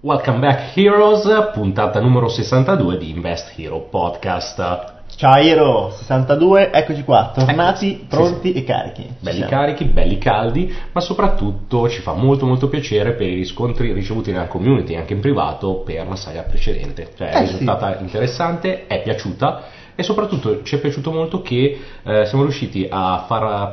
Welcome back Heroes, puntata numero 62 di Invest Hero Podcast. Ciao Hero 62, eccoci qua, tornati, pronti Sì, sì. e carichi. Ci Belli siamo. carichi, belli caldi, ma soprattutto ci fa molto molto piacere per i riscontri ricevuti nella community, anche in privato, per la saga precedente. Cioè è Eh, risultata interessante, è piaciuta e soprattutto ci è piaciuto molto che eh, siamo riusciti a far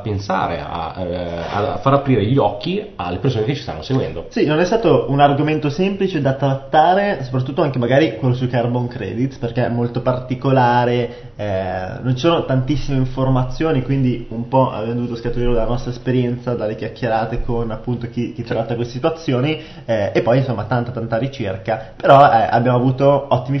pensare, a, eh, a far aprire gli occhi alle persone che ci stanno seguendo. Sì, non è stato un argomento semplice da trattare, soprattutto anche magari quello sui carbon credits, perché è molto particolare, eh, non ci sono tantissime informazioni, quindi un po' abbiamo dovuto scaturire dalla nostra esperienza, dalle chiacchierate con appunto chi, chi tratta queste situazioni, eh, e poi insomma tanta tanta ricerca, però eh, abbiamo avuto ottimi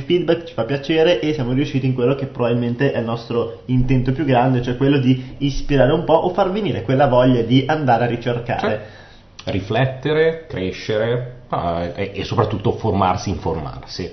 feedback, ci fa piacere e siamo riusciti in quello che probabilmente è il nostro intento più grande, cioè quello di ispirare un po' o far venire quella voglia di andare a ricercare. riflettere, crescere ah, e, e soprattutto formarsi, informarsi.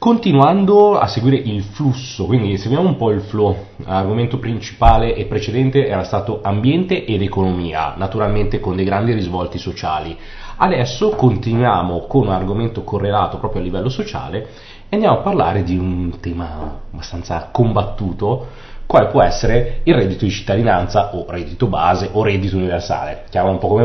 Continuando a seguire il flusso, quindi seguiamo un po' il flow, l'argomento principale e precedente era stato ambiente ed economia, naturalmente con dei grandi risvolti sociali. Adesso continuiamo con un argomento correlato proprio a livello sociale e andiamo a parlare di un tema abbastanza combattuto, quale può essere il reddito di cittadinanza o reddito base o reddito universale, chiamala un po' come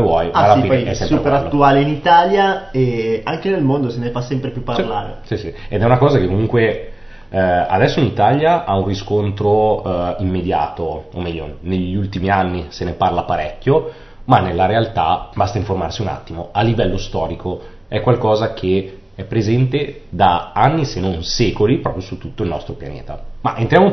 vuoi, ma Ah alla sì, fine è super quello. attuale in Italia e anche nel mondo se ne fa sempre più parlare. Sì, sì, ed è una cosa che comunque eh, adesso in Italia ha un riscontro eh, immediato, o meglio, negli ultimi anni se ne parla parecchio, ma nella realtà basta informarsi un attimo, a livello storico è qualcosa che è presente da anni se non secoli proprio su tutto il nostro pianeta. Ma entriamo un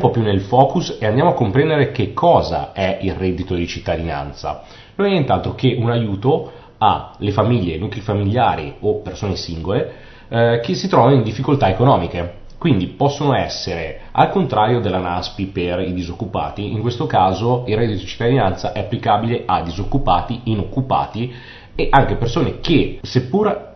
po' più nel focus e andiamo a comprendere che cosa è il reddito di cittadinanza. Non è nient'altro che un aiuto alle famiglie, nuclei familiari o persone singole eh, che si trovano in difficoltà economiche. Quindi possono essere, al contrario della NASPI per i disoccupati, in questo caso il reddito di cittadinanza è applicabile a disoccupati, inoccupati e anche persone che, seppur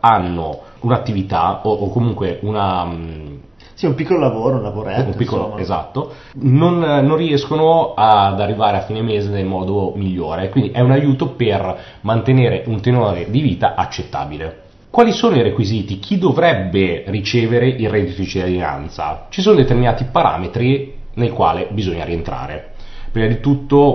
hanno un'attività o, o comunque una, mm, Sì, un piccolo lavoro, un lavoretto. un piccolo, insomma. esatto, non, non riescono ad arrivare a fine mese nel modo migliore, quindi è un aiuto per mantenere un tenore di vita accettabile. Quali sono i requisiti? Chi dovrebbe ricevere il reddito di cittadinanza? Ci sono determinati parametri nel quale bisogna rientrare. Prima di tutto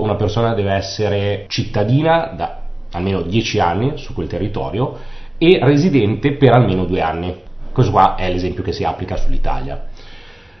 una persona deve essere cittadina da almeno 10 anni su quel territorio e residente per almeno due anni. Questo qua è l'esempio che si applica sull'Italia.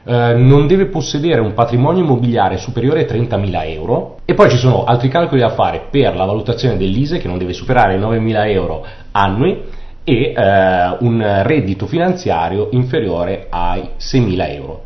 Eh, non deve possedere un patrimonio immobiliare superiore ai 30.000 euro e poi ci sono altri calcoli da fare per la valutazione dell'ISE che non deve superare i 9.000 euro annui e eh, un reddito finanziario inferiore ai 6.000 euro.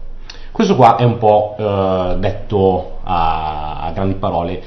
Questo qua è un po' eh, detto a, a grandi parole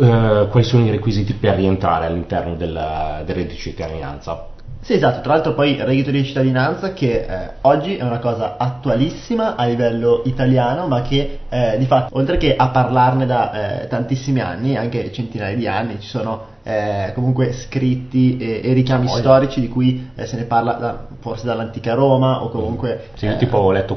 eh, quali sono i requisiti per rientrare all'interno del, del reddito di cittadinanza. Sì, esatto, tra l'altro poi il reddito di cittadinanza che eh, oggi è una cosa attualissima a livello italiano, ma che eh, di fatto, oltre che a parlarne da eh, tantissimi anni, anche centinaia di anni, ci sono eh, comunque scritti e, e richiami Voglia. storici di cui eh, se ne parla da- forse dall'antica Roma o comunque... Sì, io eh, tipo ho letto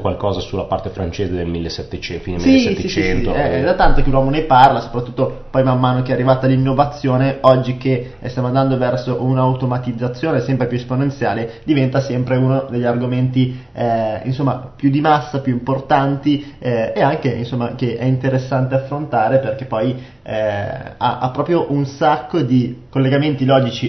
qualcosa sulla parte francese del 1700, fine Sì, sì, 1700. sì, sì, eh, È, è da tanto che l'uomo ne parla, soprattutto poi man mano che è arrivata l'innovazione, oggi che eh, stiamo andando verso un'automatizzazione sempre più esponenziale, diventa sempre uno degli argomenti eh, insomma, più di massa, più importanti eh, e anche insomma, che è interessante affrontare perché poi eh, ha, ha proprio un sacco di collegamenti logici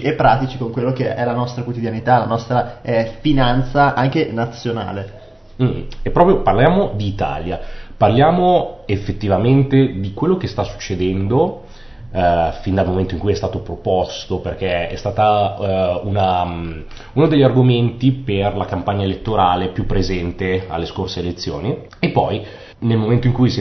e pratici con quello che è la nostra quotidianità, la nostra eh, finanza anche nazionale. Mm, E proprio parliamo di Italia, parliamo effettivamente di quello che sta succedendo eh, fin dal momento in cui è stato proposto, perché è stata eh, mm, uno degli argomenti per la campagna elettorale più presente alle scorse elezioni e poi nel momento in cui si è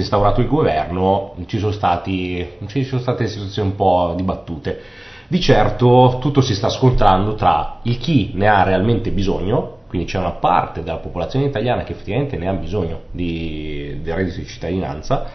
instaurato il governo ci sono, stati, ci sono state situazioni un po' dibattute. Di certo tutto si sta scontrando tra il chi ne ha realmente bisogno, quindi c'è una parte della popolazione italiana che effettivamente ne ha bisogno di, del reddito di cittadinanza,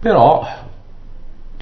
però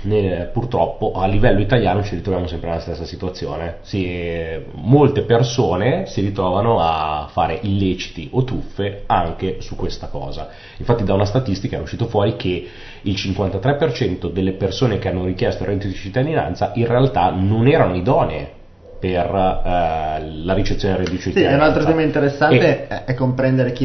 ne- purtroppo a livello italiano ci ritroviamo sempre nella stessa situazione. Si- molte persone si ritrovano a fare illeciti o truffe anche su questa cosa. Infatti da una statistica è uscito fuori che il 53% delle persone che hanno richiesto il reddito di cittadinanza in realtà non erano idonee per eh, la ricezione del reddito Sì, è un altro tema interessante e... è comprendere chi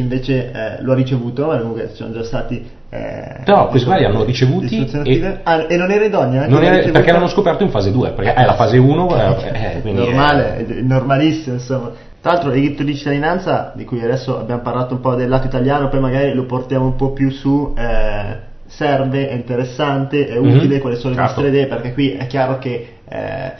invece eh, lo ha ricevuto, ma comunque ci sono già stati eh, però questi qua li hanno ricevuti e, ah, e, non era idonea? Non era, perché l'hanno scoperto in fase 2 perché è la fase 1 eh, eh normale, è... normalissimo insomma tra l'altro il diritto di cittadinanza di cui adesso abbiamo parlato un po' del lato italiano poi magari lo portiamo un po' più su eh, serve, è interessante, è utile, mm-hmm. quali sono le certo. nostre idee perché qui è chiaro che eh,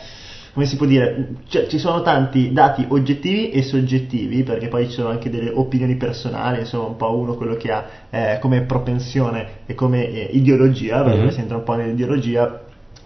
come si può dire, cioè, ci sono tanti dati oggettivi e soggettivi, perché poi ci sono anche delle opinioni personali, insomma, un po' uno quello che ha eh, come propensione e come eh, ideologia, perché mm-hmm. si entra un po' nell'ideologia,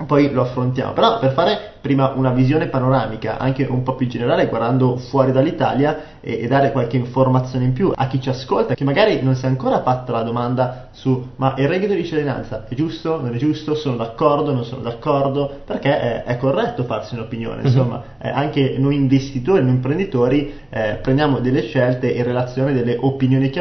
poi lo affrontiamo. Però per fare prima una visione panoramica, anche un po' più generale, guardando fuori dall'Italia e, e, dare qualche informazione in più a chi ci ascolta, che magari non si è ancora fatta la domanda su ma il reddito di cittadinanza è giusto, non è giusto, sono d'accordo, non sono d'accordo, perché è, è corretto farsi un'opinione, mhm. insomma, eh, anche noi investitori, noi imprenditori eh, prendiamo delle scelte in relazione delle opinioni che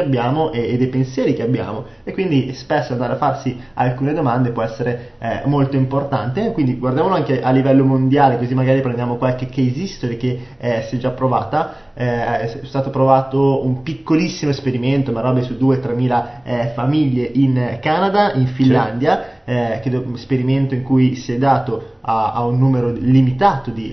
abbiamo e, e, dei pensieri che abbiamo. E quindi spesso andare a farsi alcune domande può essere eh, molto importante, quindi guardiamolo anche a livello mondiale mondiale, così magari prendiamo qualche case history che eh, si è già provata. Eh, è stato provato un piccolissimo esperimento, ma robe su 2-3 mila eh, famiglie in Canada, in Finlandia. Eh, che un esperimento in cui si è dato a, a un numero limitato di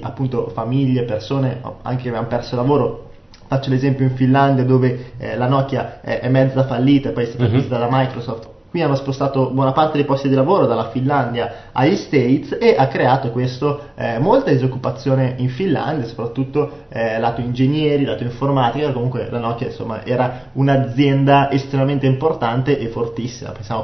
appunto famiglie, persone anche che avevano perso il lavoro Faccio l'esempio in Finlandia dove eh, la Nokia è, è, mezza fallita e poi è stata uh-huh. vista da Microsoft qui hanno spostato buona parte dei posti di lavoro dalla Finlandia agli States e ha creato questo eh, molta disoccupazione in Finlandia, soprattutto eh, lato ingegneri, lato informatica, comunque la Nokia insomma era un'azienda estremamente importante e fortissima, pensiamo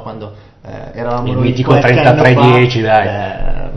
quando eh, eravamo il mitico 3310 dai.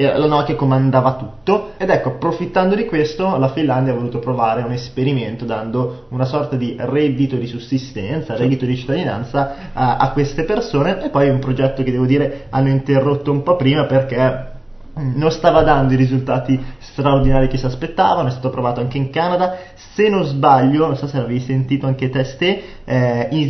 La Nokia comandava tutto. Ed ecco approfittando di questo la Finlandia ha voluto provare un esperimento dando una sorta di reddito di sussistenza, reddito di cittadinanza a, a queste persone. E poi un progetto che devo dire hanno interrotto un po' prima perché non stava dando i risultati straordinari che si aspettavano, è stato provato anche in Canada, se non sbaglio, non so se avevi sentito anche te ste, eh, in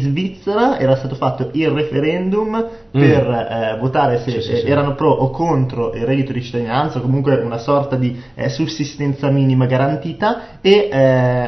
Svizzera era stato fatto il referendum mm. per eh, votare se sì, sì, sì. erano pro o contro il reddito di cittadinanza, o comunque una sorta di eh, sussistenza minima garantita e eh,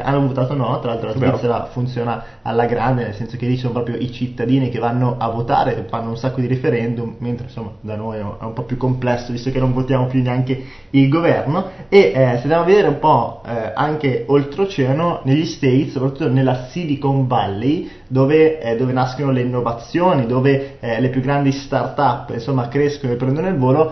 hanno votato no, tra l'altro la Svizzera Vero. funziona alla grande, nel senso che lì sono proprio i cittadini che vanno a votare, fanno un sacco di referendum, mentre insomma da noi è un po' più complesso visto che non votiamo più neanche il governo e eh, se andiamo a vedere un po' eh, anche oltreoceano negli States, soprattutto nella Silicon Valley, dove, eh, dove nascono le innovazioni, dove eh, le più grandi start-up insomma crescono e prendono il volo,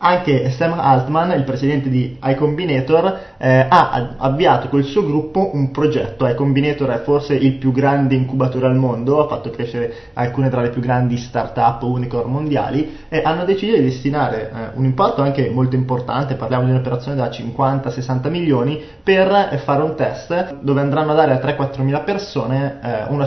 anche Sam Altman, il presidente di iCombinator, eh, ha avviato col suo gruppo un progetto. iCombinator è forse il più grande incubatore al mondo, ha fatto crescere alcune tra le più grandi start-up unicorn mondiali e hanno deciso di destinare eh, un importo anche molto importante, parliamo di un'operazione da 50-60 milioni, per fare un test dove andranno a dare a 3-4 mila persone eh, una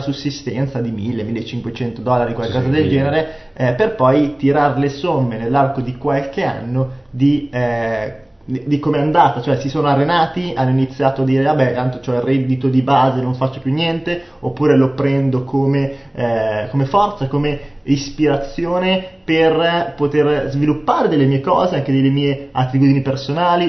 sussistenza di 1000-1500 dollari, qualcosa sì, del genere, eh, per poi tirare le somme nell'arco di qualche anno di, eh, di, come è andata, cioè si sono arenati, hanno iniziato a dire vabbè tanto ho il reddito di base, non faccio più niente, oppure lo prendo come, eh, come forza, come ispirazione per poter sviluppare delle mie cose, anche delle mie attitudini personali,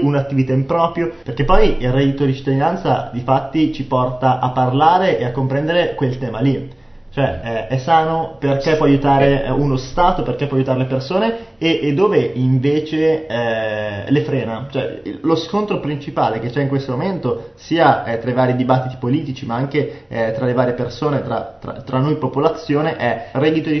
un'attività in proprio, perché poi il reddito di cittadinanza di fatti ci porta a parlare e a comprendere quel tema lì cioè eh, è sano perché può aiutare eh, uno Stato, perché può aiutare le persone e, e dove invece eh, le frena. Cioè, lo scontro principale che c'è in questo momento, sia eh, tra i vari dibattiti politici ma anche eh, tra le varie persone, tra, tra, tra, noi popolazione, è reddito di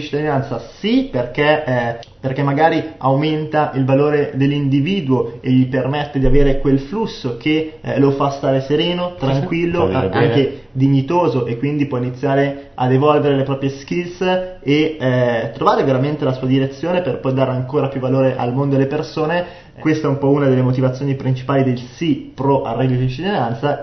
cittadinanza. Sì perché eh, perché magari aumenta il valore dell'individuo e gli permette di avere quel flusso che lo fa stare sereno, tranquillo, anche dignitoso e quindi può iniziare ad evolvere le proprie skills e eh, trovare veramente la sua direzione per poi dare ancora più valore al mondo e alle persone. Questa è un po' una delle motivazioni principali del sì pro al reddito di cittadinanza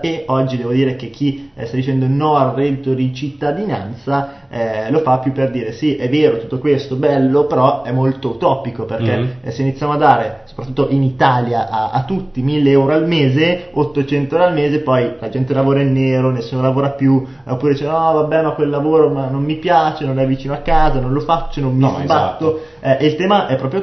e oggi devo dire che chi eh, sta dicendo no al reddito di cittadinanza eh, lo fa più per dire sì, è vero tutto questo, bello, però è molto utopico perché Mhm. eh, se iniziamo a dare, soprattutto in Italia, a, a tutti 1000 euro al mese, 800 euro al mese, poi la gente lavora in nero, nessuno lavora più, oppure dice no vabbè ma quel lavoro ma non mi piace, non è vicino a casa, non lo faccio, non mi No, sbatto. Eh, e il tema è proprio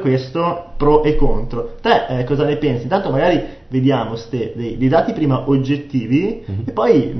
questo, pro e contro. Te eh, cosa ne pensi? Intanto magari vediamo ste, dei, dei dati prima oggettivi Mhm. e poi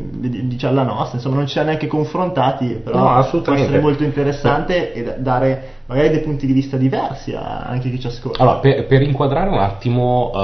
diciamo la nostra, insomma non ci ha neanche confrontati, però No, può essere molto interessante e da- dare magari dei punti di vista diversi a anche chi ci ascolta. Allora, per, per inquadrare un attimo eh,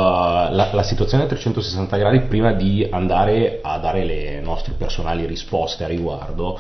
la, la situazione a 360 gradi, prima di andare a dare le nostre personali risposte a riguardo,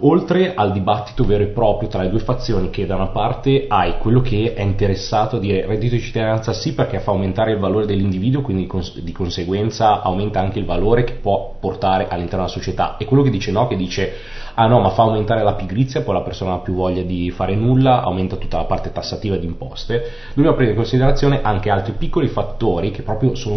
oltre al dibattito vero e proprio tra le due fazioni, che da una parte hai quello che è interessato a dire reddito di cittadinanza sì perché fa aumentare il valore dell'individuo, quindi di cons- di conseguenza aumenta anche il valore che può portare all'interno della società, e quello che dice no, che dice ah no, ma fa aumentare la pigrizia, poi la persona ha più voglia di fare nulla, aumenta tutta la parte tassativa di imposte. Dobbiamo prendere in considerazione anche altri piccoli fattori che proprio sono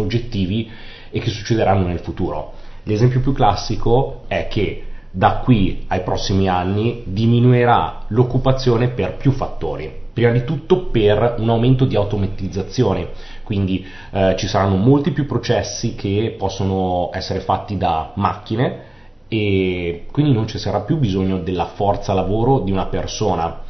oggettivi e che succederanno nel futuro. L'esempio più classico è che da qui ai prossimi anni diminuirà l'occupazione per più fattori. Prima di tutto per un aumento di automatizzazione, quindi eh, ci saranno molti più processi che possono essere fatti da macchine e quindi non ci sarà più bisogno della forza lavoro di una persona,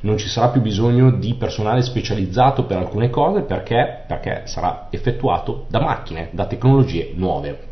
non ci sarà più bisogno di personale specializzato per alcune cose perché, perché sarà effettuato da macchine, da tecnologie nuove.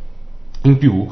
In più,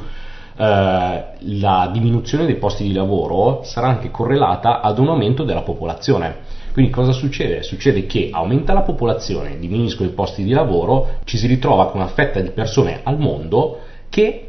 eh, la diminuzione dei posti di lavoro sarà anche correlata ad un aumento della popolazione. Quindi cosa succede? Succede che aumenta la popolazione, diminuiscono i posti di lavoro, ci si ritrova con una fetta di persone al mondo che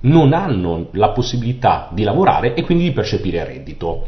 non hanno la possibilità di lavorare e quindi di percepire reddito.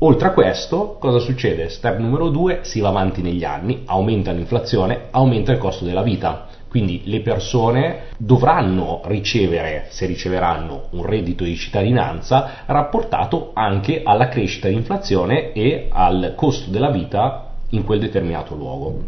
Oltre a questo, cosa succede? Step numero 2, si va avanti negli anni, aumenta l'inflazione, aumenta il costo della vita. Quindi le persone dovranno ricevere, se riceveranno, un reddito di cittadinanza rapportato anche alla crescita dell'inflazione e al costo della vita in quel determinato luogo.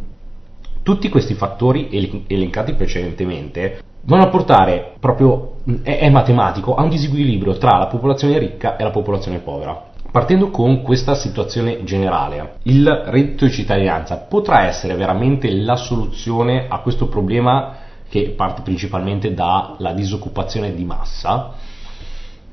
Tutti questi fattori el- elencati precedentemente vanno a portare proprio, è, è matematico, a un disequilibrio tra la popolazione ricca e la popolazione povera. Partendo con questa situazione generale, il reddito di cittadinanza potrà essere veramente la soluzione a questo problema che parte principalmente dalla disoccupazione di massa?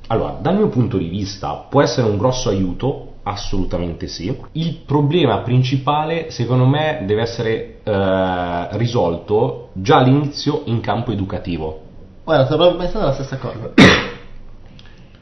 Allora, dal mio punto di vista può essere un grosso aiuto, assolutamente sì. Il problema principale, secondo me, deve essere eh, risolto già all'inizio in campo educativo. Guarda, sto proprio pensando alla stessa cosa.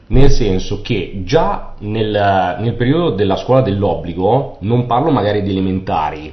Nel senso che già nel, nel periodo della scuola dell'obbligo, non parlo magari di elementari,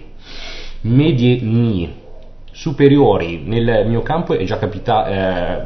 medie ni, superiori, nel mio campo è già capitato, eh,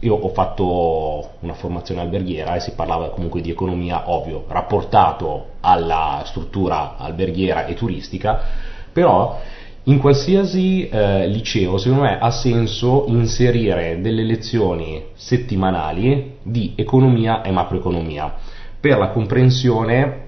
io ho fatto una formazione alberghiera e si parlava comunque di economia, ovvio, rapportato alla struttura alberghiera e turistica, però in qualsiasi eh, liceo, secondo me, ha senso inserire delle lezioni settimanali di economia e macroeconomia per la comprensione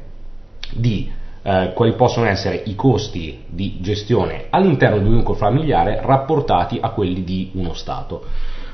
di eh, quali possono essere i costi di gestione all'interno di un nucleo familiare rapportati a quelli di uno Stato.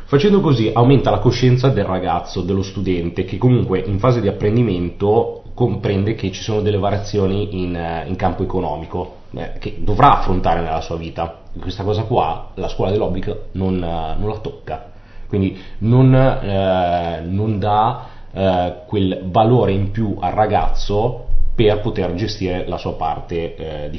Facendo così aumenta la coscienza del ragazzo, dello studente, che comunque in fase di apprendimento comprende che ci sono delle variazioni in, eh, in campo economico che dovrà affrontare nella sua vita. Questa cosa qua la scuola dell'obbligo non, eh, non la tocca, quindi non, eh, non dà eh, quel valore in più al ragazzo per poter gestire la sua parte eh, di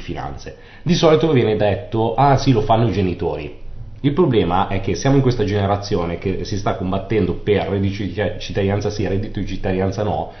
finanze. Di solito viene detto, ah sì, lo fanno i genitori. Il problema è che siamo in questa generazione che si sta combattendo per reddito di cittadinanza sì, reddito di cittadinanza no,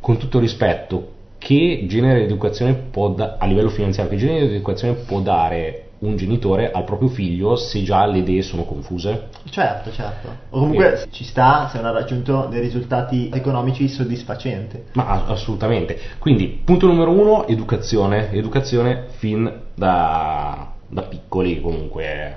con tutto rispetto, che genere di educazione può da- a livello finanziario, che genere di educazione può dare un genitore al proprio figlio se già le idee sono confuse? Certo, certo. O comunque ci sta se non ha raggiunto dei risultati economici soddisfacenti. Ma assolutamente. Quindi, punto numero uno, educazione. Educazione fin da, da piccoli, comunque,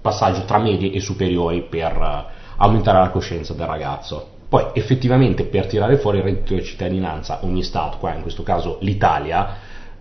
passaggio tra medie e superiori per eh, aumentare la coscienza del ragazzo. Poi, effettivamente, per tirare fuori il reddito di cittadinanza, ogni Stato, qua in questo caso l'Italia,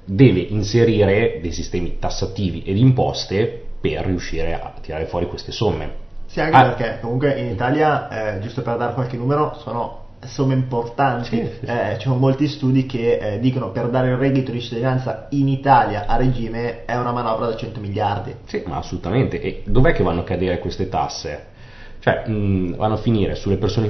deve inserire dei sistemi tassativi ed imposte per riuscire a tirare fuori queste somme. Sì, anche Ah. perché comunque in Italia, eh, giusto per dare qualche numero, sono somme importanti. Sì, sì, sì. Eh, ci sono molti studi che eh, dicono per dare il reddito di cittadinanza in Italia a regime è una manovra da 100 miliardi. Sì, ma assolutamente. E dov'è che vanno a cadere queste tasse? Cioè, mh, vanno a finire sulle persone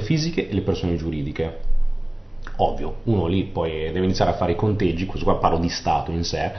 fisiche e le persone giuridiche. Ovvio, uno lì poi deve iniziare a fare i conteggi, questo qua parlo di Stato in sé,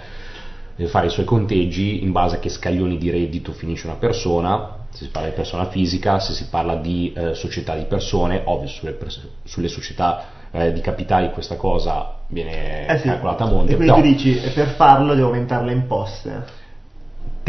deve fare i suoi conteggi in base a che scaglioni di reddito finisce una persona, se si parla di persona fisica, se si parla di eh, società di persone, ovvio sulle, pers- sulle società eh, di capitali questa cosa viene Eh sì. calcolata a monte, E quindi però tu dici per farlo devo aumentare le imposte.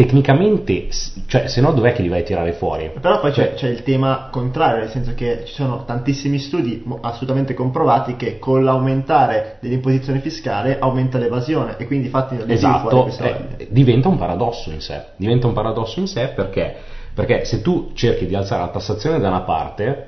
Tecnicamente, cioè se no dov'è che li vai a tirare fuori? Però poi c'è, Cioè, c'è il tema contrario, nel senso che ci sono tantissimi studi assolutamente comprovati che con l'aumentare dell'imposizione fiscale aumenta l'evasione e quindi fatti non li fuori Esatto, soldi. eh, diventa un paradosso in sé. Diventa un paradosso in sé perché? Perché se tu cerchi di alzare la tassazione da una parte,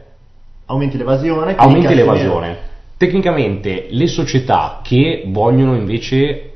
Aumenti l'evasione, aumenti l'evasione. Tecnicamente le società che vogliono invece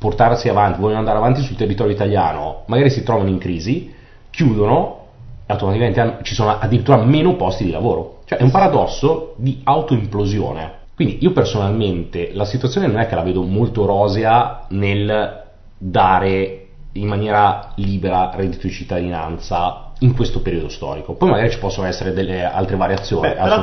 portarsi avanti, vogliono andare avanti sul territorio italiano, magari si trovano in crisi, chiudono e automaticamente hanno- ci sono addirittura meno posti di lavoro. Cioè è un paradosso di autoimplosione. Quindi io personalmente la situazione non è che la vedo molto rosea nel dare in maniera libera reddito di cittadinanza in questo periodo storico. Poi magari ci possono essere delle altre variazioni. Beh, però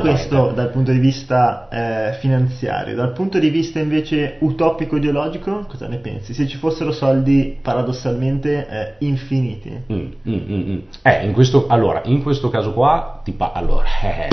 questo dal punto di vista eh, finanziario, dal punto di vista invece utopico ideologico, cosa ne pensi? Se ci fossero soldi paradossalmente eh, infiniti. Mm, mm, mm, mm. Eh, in questo, allora, in questo caso qua, ti pa- allora, eh,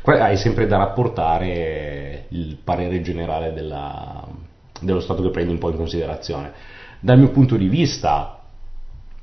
qua hai sempre da rapportare il parere generale della- dello Stato che prendi un po' in considerazione. Dal mio punto di vista,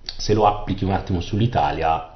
se lo applichi un attimo sull'Italia,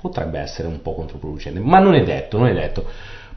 potrebbe essere un po' controproducente, ma non è detto, non è detto.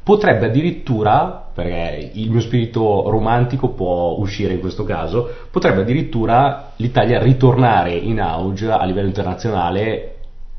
Potrebbe addirittura, perché il mio spirito romantico può uscire in questo caso, potrebbe addirittura l'Italia ritornare in auge a livello internazionale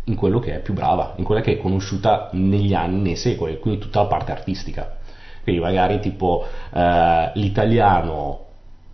in quello che è più brava, in quella che è conosciuta negli anni, nei secoli, quindi tutta la parte artistica. Quindi magari tipo eh, l'italiano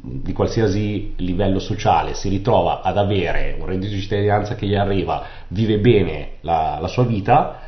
di qualsiasi livello sociale si ritrova ad avere un reddito di cittadinanza che gli arriva, vive bene la, la sua vita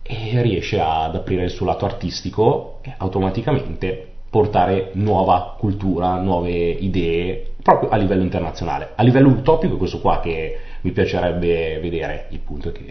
e riesce ad aprire il suo lato artistico e automaticamente portare nuova cultura, nuove idee proprio a livello internazionale. A livello utopico è questo qua che mi piacerebbe vedere, il punto è che...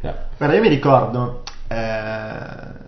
eh, Guarda, io mi ricordo, eh,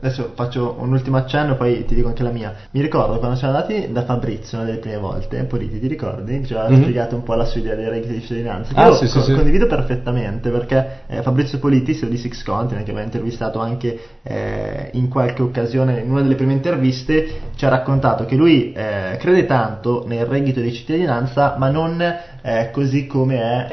adesso faccio un ultimo accenno, poi ti dico anche la mia. Mi ricordo quando siamo andati da Fabrizio una delle prime volte, Politi, ti ricordi? Ci ha Mhm. spiegato un po' la sua idea dei redditi di cittadinanza. che Ah, io sì, sì, co- sì. condivido perfettamente perché eh, Fabrizio Politi, CEO di Six Continent, che aveva intervistato anche eh, in qualche occasione, in una delle prime interviste, ci ha raccontato che lui eh, crede tanto nel reddito di cittadinanza, ma non eh, così come è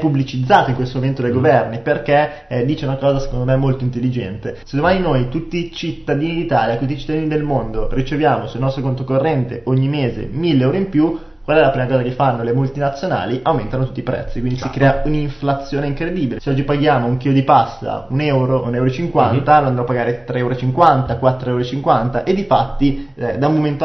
pubblicizzato in questo momento dai governi, perché eh, dice una cosa secondo me molto intelligente. Se domani noi, tutti i cittadini d'Italia, tutti i cittadini del mondo, riceviamo sul nostro conto corrente ogni mese 1000 euro in più, qual è la prima cosa che fanno le multinazionali? Aumentano tutti i prezzi, quindi si crea un'inflazione incredibile. Se oggi paghiamo un chilo di pasta un euro, un euro e 50, lo andrò a pagare 3,50 euro, 4,50 euro e di fatti eh, da un momento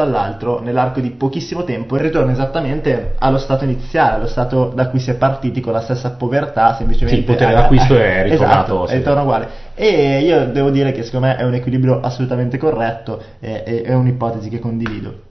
all'altro, nell'arco di pochissimo tempo, il ritorno esattamente allo stato iniziale, allo stato da cui si è partiti con la stessa povertà, semplicemente Sì, il potere eh, d'acquisto è ritornato, Esatto, sì. è ritorno uguale. E io devo dire che secondo me è un equilibrio assolutamente corretto e e- è un'ipotesi che condivido.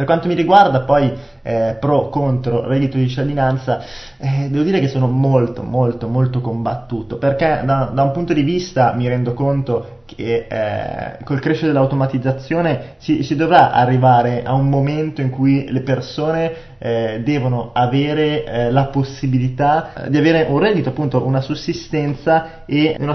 Per quanto mi riguarda, poi eh, pro contro reddito di cittadinanza, eh, devo dire che sono molto, molto, molto combattuto perché da, da un punto di vista mi rendo conto che eh, col crescere dell'automatizzazione si, si dovrà arrivare a un momento in cui le persone eh, devono avere eh, la possibilità eh, di avere un reddito, appunto una sussistenza e una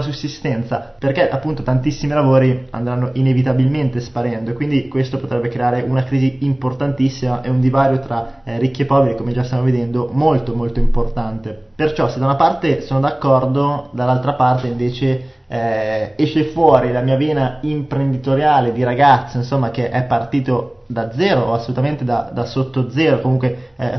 sussistenza perché appunto tantissimi lavori andranno inevitabilmente sparendo e quindi questo potrebbe creare una crisi importantissima e un divario tra eh, ricchi e poveri come già stiamo vedendo molto molto importante perciò se da una parte sono d'accordo dall'altra parte invece eh, esce fuori la mia vena imprenditoriale di ragazzo, insomma, che è partito da zero o assolutamente da, da sotto zero, comunque eh,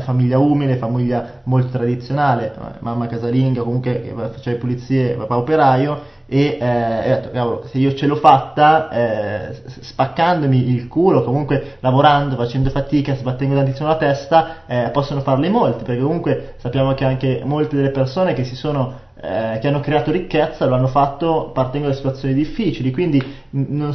famiglia umile, famiglia molto tradizionale, eh, mamma casalinga, comunque che faceva le pulizie, papà operaio e eh, ho detto, cavolo, se io ce l'ho fatta eh, spaccandomi il culo, comunque lavorando, facendo fatica, sbattendo tantissimo la testa, eh, possono farle molti, perché comunque sappiamo che anche molte delle persone che si sono eh, che hanno creato ricchezza lo hanno fatto partendo da situazioni difficili, quindi non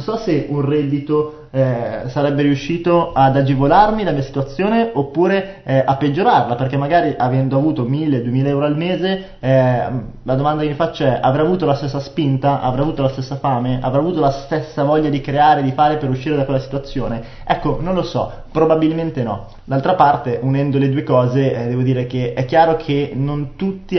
so se un reddito eh, sarebbe riuscito ad agevolarmi la mia situazione oppure eh, a peggiorarla, perché magari avendo avuto 1000-2000 euro al mese, eh, la domanda che mi faccio è, avrà avuto la stessa spinta, avrà avuto la stessa fame, avrà avuto la stessa voglia di creare, di fare per uscire da quella situazione? Ecco, non lo so, probabilmente no. D'altra parte, unendo le due cose, eh, devo dire che è chiaro che non tutti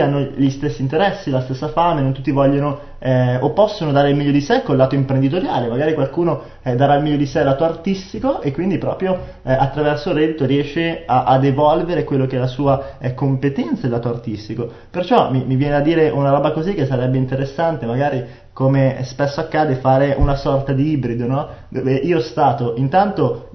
hanno gli stessi interessi, la stessa fame, non tutti vogliono eh, o possono dare il meglio di sé col lato imprenditoriale, magari qualcuno eh, darà il meglio di sé lato artistico e quindi proprio eh, attraverso il reddito riesce a, ad evolvere quello che è la sua eh, competenza il lato artistico. Perciò mi, mi, viene a dire una roba così che sarebbe interessante magari come spesso accade, fare una sorta di ibrido, no? Dove io Stato, intanto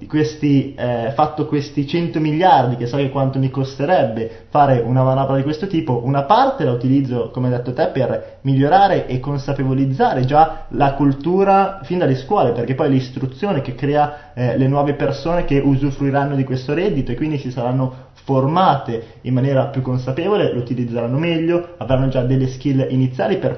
questi, eh, fatto questi 100 miliardi, che so che quanto mi costerebbe fare una manovra di questo tipo, una parte la utilizzo, come hai detto te, per migliorare e consapevolizzare già la cultura fin dalle scuole, perché poi l'istruzione che crea eh, le nuove persone che usufruiranno di questo reddito e quindi si saranno formate in maniera più consapevole, lo utilizzeranno meglio, avranno già delle skill iniziali per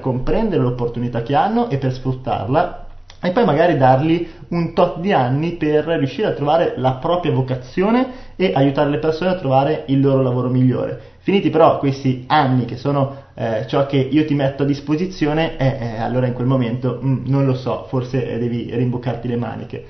comprendere l'opportunità che hanno e per sfruttarla e poi magari dargli un tot di anni per riuscire a trovare la propria vocazione e aiutare le persone a trovare il loro lavoro migliore. Finiti però questi anni che sono eh, ciò che io ti metto a disposizione, eh, eh, allora in quel momento mm, non lo so, forse eh, devi rimboccarti le maniche.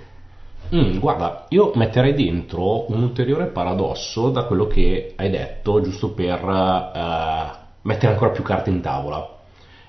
Mm, guarda, io metterei dentro un ulteriore paradosso da quello che hai detto, giusto per uh, mettere ancora più carte in tavola,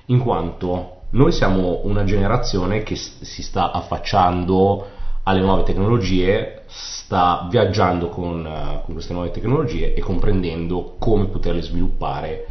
in quanto noi siamo una generazione che si sta affacciando alle nuove tecnologie, sta viaggiando con, uh, con queste nuove tecnologie e comprendendo come poterle sviluppare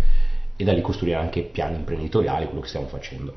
e da lì costruire anche piani imprenditoriali, quello che stiamo facendo.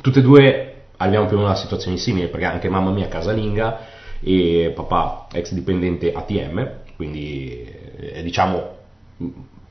Tutte e due arriviamo più o meno a situazioni simili, perché anche mamma mia casalinga e papà ex dipendente ATM, quindi eh, diciamo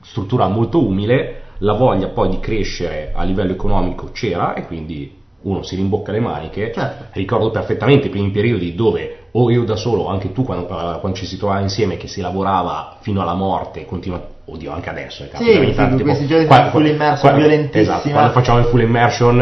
struttura molto umile, la voglia poi di crescere a livello economico c'era e quindi uno si rimbocca le maniche. Certo. Ricordo perfettamente i primi periodi dove o io da solo o anche tu quando, uh, quando ci si trovava insieme che si lavorava fino alla morte, continua, oddio anche adesso, è capitato sì, tanto, sì, questi giorni qua, full immersion qua, violentissima. Esatto, quando facciamo il full immersion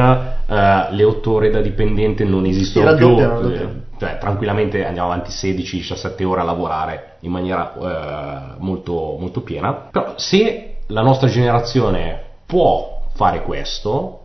uh, le otto ore da dipendente non esistono sì, più. Doppiano, cioè tranquillamente andiamo avanti 16-17 ore a lavorare in maniera eh, molto, molto piena. Però se la nostra generazione può fare questo,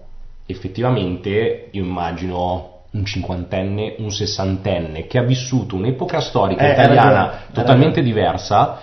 effettivamente io immagino un cinquantenne, un sessantenne che ha vissuto un'epoca storica eh, italiana totalmente diversa,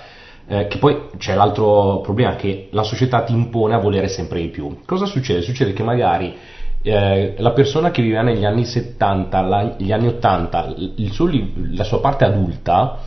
eh, che poi c'è l'altro problema che la società ti impone a volere sempre di più. Cosa succede? Succede che magari eh, la persona che viveva negli anni 70, la, gli anni 80, suo, la sua parte adulta,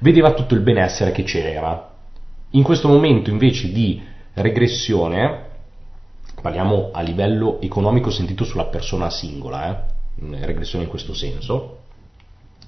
vedeva tutto il benessere che c'era. In questo momento invece di regressione, parliamo a livello economico sentito sulla persona singola, eh, regressione in questo senso,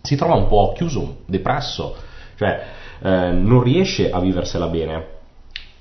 si trova un po' chiuso, depresso, cioè eh, non riesce a viversela bene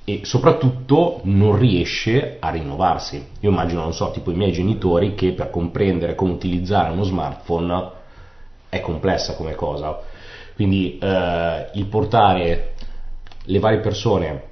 e soprattutto non riesce a rinnovarsi. Io immagino, non so, tipo i miei genitori che per comprendere come utilizzare uno smartphone è complessa come cosa. Quindi eh, il portare le varie persone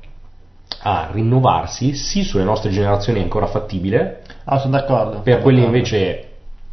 a rinnovarsi, sì, sulle nostre generazioni è ancora fattibile. Ah, sono d'accordo. Per sono quelli d'accordo. invece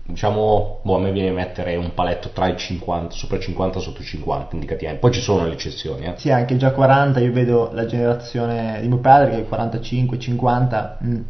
diciamo, boh, a me viene a mettere un paletto tra i 50, sopra i 50 e sotto i 50 indicativamente, poi ci sono le eccezioni. Eh. Sì, anche già 40, io vedo la generazione di mio padre che è 45, 50. Mm.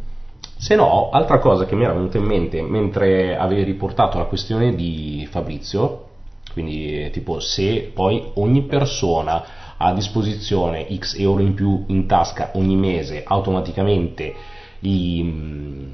Se no, altra cosa che mi era venuta in mente mentre avevi riportato la questione di Fabrizio, quindi tipo se poi ogni persona ha a disposizione x euro in più in tasca ogni mese automaticamente i,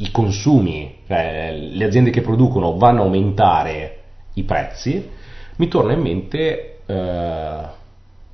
i consumi, cioè le aziende che producono vanno a aumentare i prezzi, mi torna in mente eh,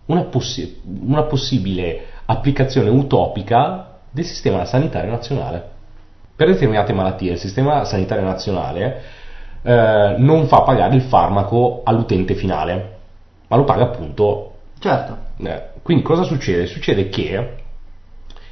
una, possi- una possibile applicazione utopica del sistema sanitario nazionale. Per determinate malattie il sistema sanitario nazionale eh, non fa pagare il farmaco all'utente finale, ma lo paga appunto. Certo. Eh, quindi cosa succede? Succede che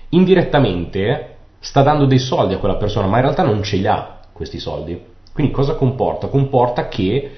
indirettamente sta dando dei soldi a quella persona, ma in realtà non ce li ha questi soldi. Quindi cosa comporta? Comporta che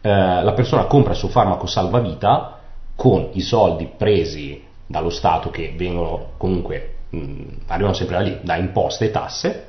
eh, la persona compra il suo farmaco salvavita con i soldi presi dallo Stato che vengono comunque, mh, arrivano sempre da lì, da imposte e tasse,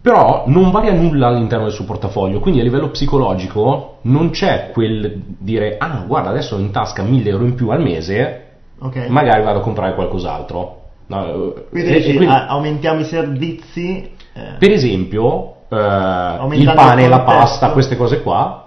però non varia nulla all'interno del suo portafoglio, quindi a livello psicologico non c'è quel dire ah guarda adesso ho in tasca 1000 euro in più al mese, Ok. magari vado a comprare qualcos'altro. No, Quindi, e- dici, e quindi- a- aumentiamo i servizi. eh, per esempio, eh, il pane, il la pasta, queste cose qua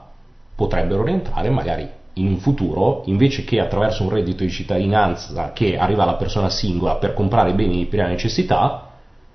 potrebbero orientare magari in un futuro, invece che attraverso un reddito di cittadinanza che arriva alla persona singola per comprare beni di prima necessità,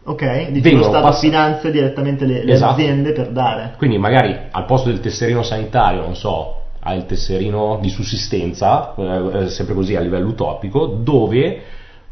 ok, dici lo Stato passati- finanzia direttamente le, le Esatto. aziende per dare. quindi magari al posto del tesserino sanitario, non so, hai il tesserino di sussistenza, eh, eh, sempre così a livello utopico, dove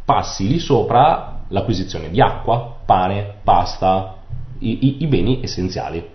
passi lì sopra l'acquisizione di acqua, pane, pasta, i, i- i beni essenziali.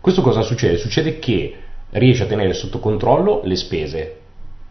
Questo cosa succede? Succede che riesci a tenere sotto controllo le spese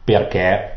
perché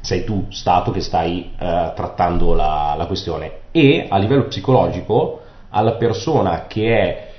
sei tu, Stato, che stai eh, trattando la, la questione e a livello psicologico alla persona che è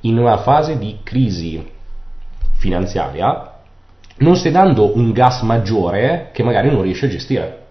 in una fase di crisi finanziaria non stai dando un gas maggiore che magari non riesce a gestire.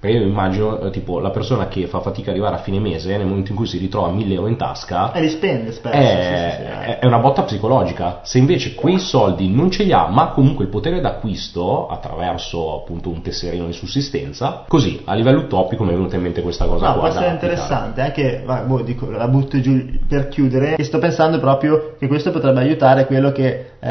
Perché io immagino, eh, tipo, la persona che fa fatica ad arrivare a fine mese, nel momento in cui si ritrova 1000 euro in tasca, E li spende spesso. è, sì, sì, sì, eh. è- è una botta psicologica. Se invece quei soldi non ce li ha, ma comunque il potere d'acquisto attraverso appunto un tesserino di sussistenza, così a livello utopico mi è venuta in mente questa cosa No, qua. essere applicare. interessante, anche, va, boh, dico, la butto giù per chiudere, e sto pensando proprio che questo potrebbe aiutare quello che eh,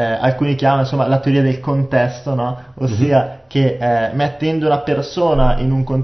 alcuni chiamano insomma la teoria del contesto, no? ossia Mhm. che eh, mettendo una persona in un contesto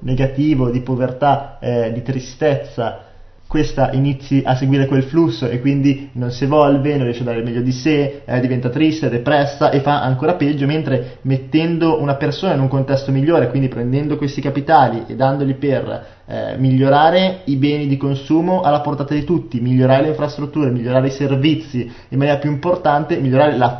negativo, di povertà, eh, di tristezza, questa inizi a seguire quel flusso e quindi non si evolve, non riesce a dare il meglio di sé, eh, diventa triste, depressa e fa ancora peggio, mentre mettendo una persona in un contesto migliore, quindi prendendo questi capitali e dandoli per eh, migliorare i beni di consumo alla portata di tutti, migliorare le infrastrutture, migliorare i servizi in maniera più importante, migliorare la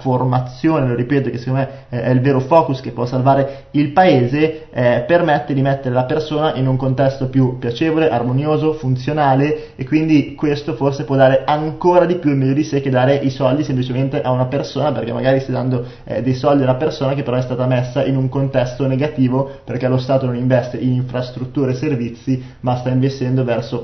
formazione, lo ripeto che secondo me eh, è il vero focus che può salvare il paese, eh, permette di mettere la persona in un contesto più piacevole, armonioso, funzionale e quindi questo forse può dare ancora di più il meglio di sé che dare i soldi semplicemente a una persona perché magari stai dando eh, dei soldi a una persona che però è stata messa in un contesto negativo perché lo Stato non investe in infrastrutture e servizi ma sta investendo verso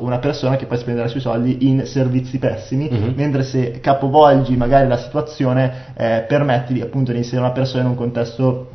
una persona che poi spenderà i suoi soldi in servizi pessimi Mhm. mentre se capovolgi magari la situazione eh, permetti di, appunto di inserire una persona in un contesto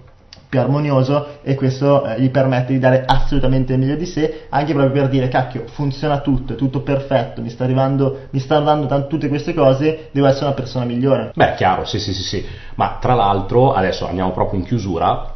più armonioso e questo eh, gli permette di dare assolutamente il meglio di sé anche proprio per dire cacchio funziona tutto, è tutto perfetto mi sta arrivando, mi stanno dando tant- tutte queste cose devo essere una persona migliore Beh, chiaro, sì, sì, sì, sì. Ma tra l'altro, adesso andiamo proprio in chiusura.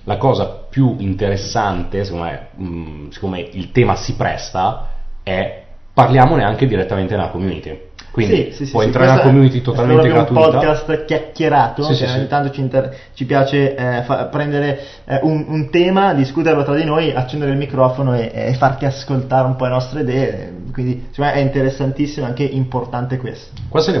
La cosa più interessante, secondo me, mh, secondo me il tema si presta, è parliamone anche direttamente nella community. Quindi Sì, sì, sì, puoi sì, entrare nella è- community è totalmente gratuita. un podcast chiacchierato Sì, sì, ogni tanto ci, inter- ci piace eh, fa- prendere eh, un, un tema, discuterlo tra di noi, accendere il microfono e, e farti ascoltare un po' le nostre idee. Quindi secondo me è interessantissimo e anche importante questo. Qua se ne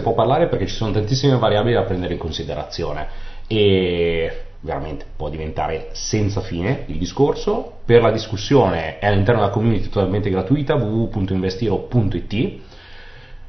può parlare perché ci sono tantissime variabili da prendere in considerazione e veramente può diventare senza fine il discorso. Per la discussione è all'interno della community totalmente gratuita www.investiro.it.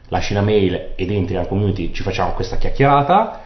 Lasci una mail ed entri nella community, ci facciamo questa chiacchierata.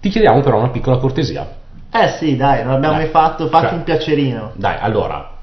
Ti chiediamo però una piccola cortesia. Eh sì, dai, non l'abbiamo Dai. mai fatto, fatti Cioè, un piacerino. Dai, allora,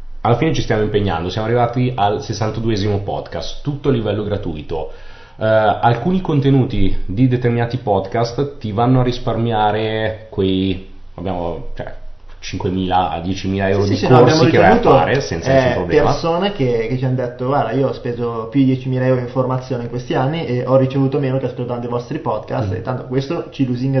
alla fine ci stiamo impegnando, siamo arrivati al 62esimo podcast, tutto a livello gratuito. Eh, alcuni contenuti di determinati podcast ti vanno a risparmiare quei, abbiamo, cioè, 5.000 a 10.000 euro Sì, di sì, no, corsi che vai a fare senza eh, nessun problema. persone che, che ci hanno detto guarda io ho speso più di 10.000 euro in formazione in questi anni e ho ricevuto meno che ascoltando i vostri podcast Mm. e tanto questo ci lusinga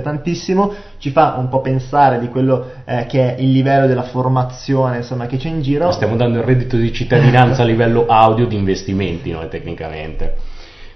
tantissimo ci fa un po' pensare di quello eh, che è il livello della formazione insomma che c'è in giro Stiamo dando il reddito di cittadinanza a livello audio di investimenti, noi tecnicamente.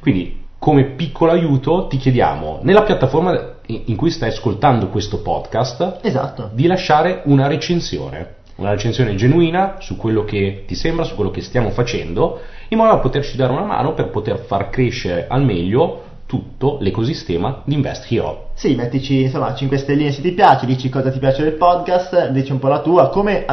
Quindi, come piccolo aiuto, ti chiediamo, nella piattaforma in cui stai ascoltando questo podcast, esatto di lasciare una recensione, una recensione genuina su quello che ti sembra, su quello che stiamo facendo, in modo da poterci dare una mano per poter far crescere al meglio tutto l'ecosistema di Invest Hero. Sì, mettici insomma 5 stelline se ti piace, dici cosa ti piace del podcast, dici un po' la tua, come ha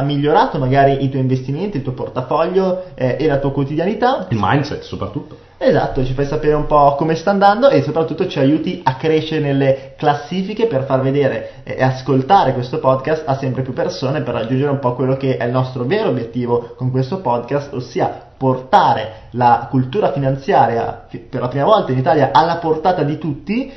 migliorato magari i tuoi investimenti, il tuo portafoglio eh, e la tua quotidianità. Il mindset soprattutto. Esatto, ci fai sapere un po' come sta andando e soprattutto ci aiuti a crescere nelle classifiche per far vedere e ascoltare questo podcast a sempre più persone per raggiungere un po' quello che è il nostro vero obiettivo con questo podcast, ossia portare la cultura finanziaria per la prima volta in Italia alla portata di tutti,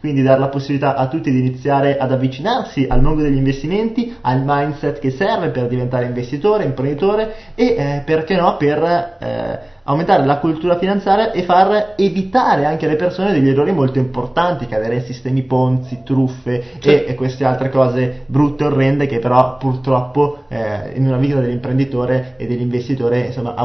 quindi dare la possibilità a tutti di iniziare ad avvicinarsi al mondo degli investimenti, al mindset che serve per diventare investitore, imprenditore e eh, perché no per eh, aumentare la cultura finanziaria e far evitare anche alle persone degli errori molto importanti, cadere in sistemi ponzi, truffe sì. e, e, queste altre cose brutte, orrende che però purtroppo eh, in una vita dell'imprenditore e dell'investitore insomma a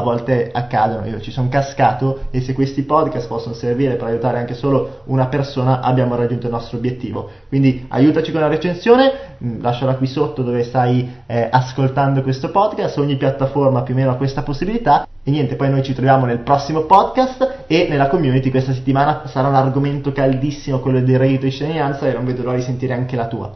volte accadono. Io ci sono cascato e se questi podcast possono servire per aiutare anche solo una persona abbiamo raggiunto il nostro obiettivo. Quindi aiutaci con la recensione, mm, lasciala qui sotto dove stai eh, ascoltando questo podcast, ogni piattaforma più o meno ha questa possibilità e niente, poi noi ci troviamo nel prossimo podcast e nella community questa settimana sarà un argomento caldissimo, quello del reddito di cittadinanza e non vedo l'ora di sentire anche la tua.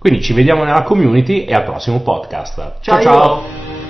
Quindi ci vediamo nella community e al prossimo podcast. ciao! ciao. ciao.